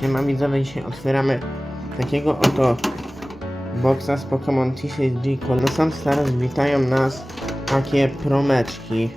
Siema widzowie, dzisiaj otwieramy takiego oto boxa z Pokémon TCG sam starość witają nas takie promeczki.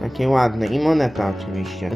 Takie ładne i moneta oczywiście.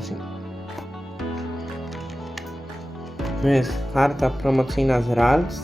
Tu jest karta promocyjna z Ralts.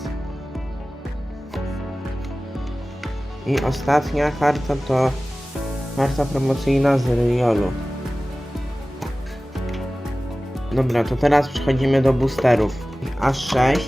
I ostatnia karta to karta promocyjna z Riolu. Dobra, to teraz przechodzimy do boosterów. Aż 6.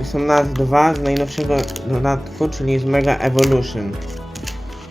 I są nas dwa z najnowszego dodatku, czyli z Mega Evolution.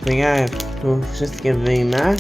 To ja tu wszystkie wyjmę.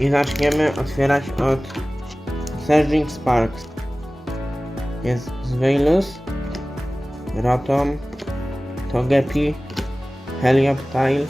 I zaczniemy otwierać od Surging Sparks. Jest Zweilus, Rotom, Togepi, Helioptile,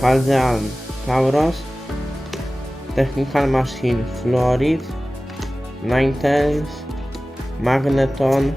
Paldean, Tauros, Technical Machine Florid, Ninetales, Magneton,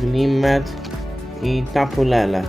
Glimmet i Tapulele.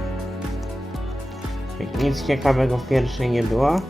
Nic ciekawego w pierwszej nie było.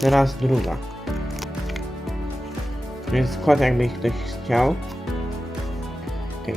Teraz druga. Tu jest kod jakby ktoś chciał. Okay.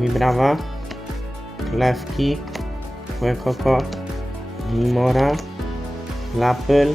Vibrawa, Klewki, Fuecoco, Limora, Lapyl,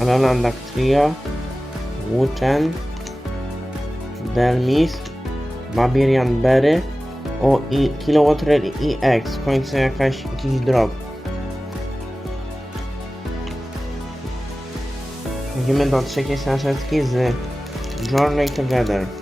Alolandak Trio, Wuchen, Delmis, Babirian Berry, o i Kilowatt i X, w końcu jakaś, jakiś drop. Idziemy do trzeciej saszetki z Journey Together.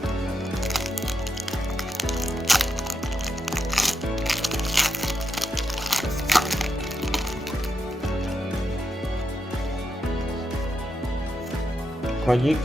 Kodzik.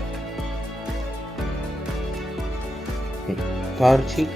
Torcik.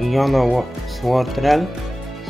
Jono Wa- Swartrel.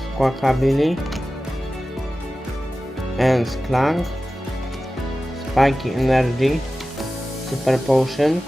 Squawkabilly. Ens Clank. Spiky Energy. Super Potion.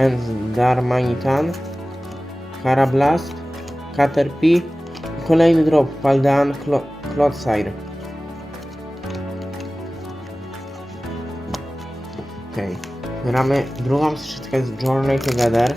Ens Darmanitan. Carablast. Caterpie. Kolejny drop. Paldean Clo Okej. Gramy drugą strzyczkę z Journey Together.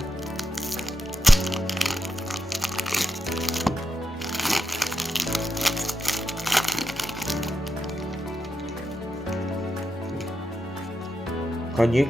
Kodzik.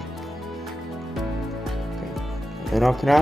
Okay.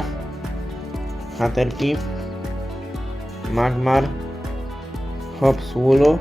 Caterpie. Magmar. Hops Woolu.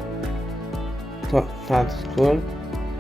Tatskull.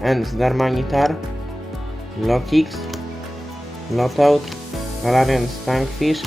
Ends Darmanitar. Lokix, Lotout, Galarian Stankfish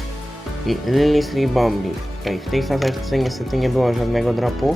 i Lilis Ribombi. Okej, w tej stateczce niestety nie było żadnego dropu.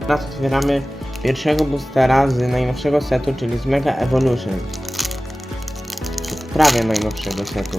Teraz otwieramy pierwszego boostera z najnowszego setu, czyli z Mega Evolution. Prawie najnowszego setu.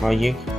Chodzik.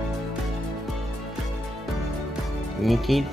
Nikit,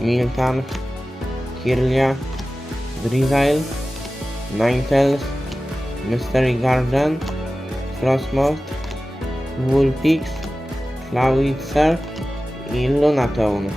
Miltank, Kirlia, Drizzile, Ninetales, Mystery Garden, Frostmoth, Vulpix, Clouditzer i Lunatone.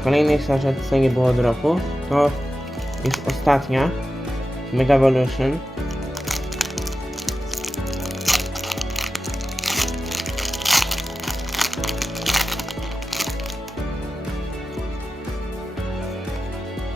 W kolejnej saszetce nie było dropu, to jest ostatnia Mega Evolution.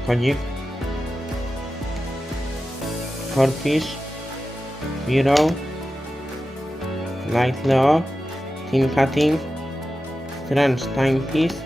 Chodzik. Corfish. Hero. Light Leo. Tin Cutting. Strange Timepiece.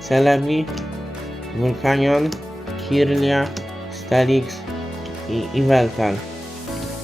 Celebi. Vulcanion. Kirlia. Stelix. I Iveltal.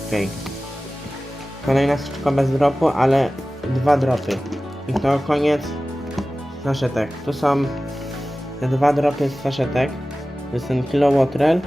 Okej. Kolejna strzyczka bez dropu, ale dwa dropy. I to koniec saszetek. Tu są te dwa dropy z saszetek. Jest ten Kilowatt-Rel,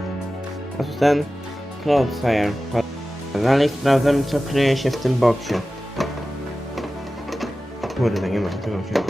a tu ten Cloudsire. Dalej sprawdzamy co kryje się w tym boksie. Kurde, nie ma tego wziąć.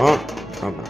O, dobra.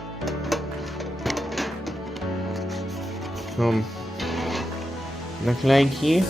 Są naklejki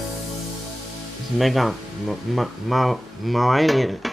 z Mega ma, ma, Małej,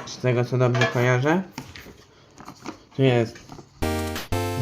z tego co dobrze kojarzę. Tu jest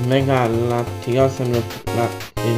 Mega Latiosem lub, la,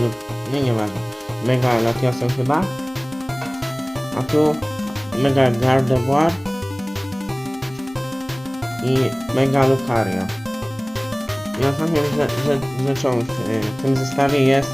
lub nie, nieważne. Mega Latiosem chyba. A tu Mega Gardevoir i Mega Lucario. I ostatnią rze- rze- rzeczą w, w tym zestawie jest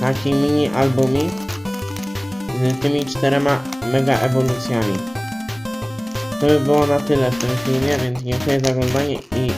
taki mini albumik z tymi czterema mega ewolucjami. To by było na tyle w tym filmie, więc dziękuję za oglądanie i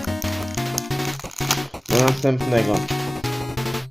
do następnego.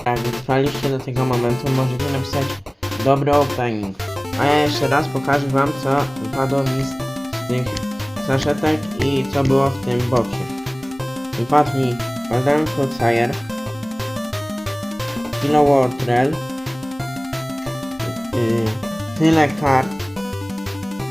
Jak trwaliście do tego momentu, możecie napisać dobry opening. A ja jeszcze raz pokażę wam, co wypadło mi z, tych saszetek i co było w tym boksie. Wypadł mi Madame Crusader, Kilo Wartrell, yy, tyle kart,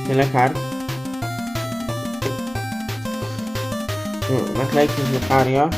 tyle kart, naklejki z Lucario,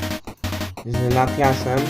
z Latiasem,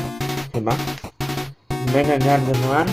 chyba, z Mega Gardevoir,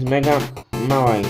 z Mega Małej.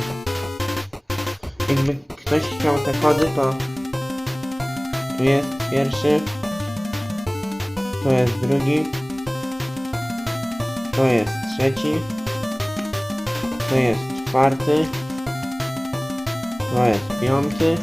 Jakby ktoś chciał te kody, to tu jest pierwszy, to jest drugi, to jest trzeci, to jest czwarty, to jest piąty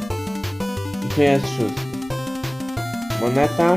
i tu jest szósty. Moneta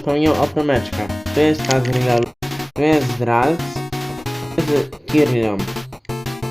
dopełnią opromeczka. Tu jest Azriel, tu jest Drals, tu jest Kirlion.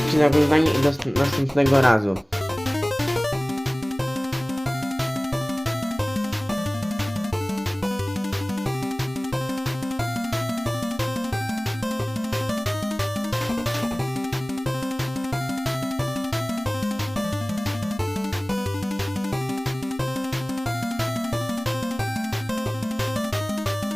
Dzięki za oglądanie i do następnego razu.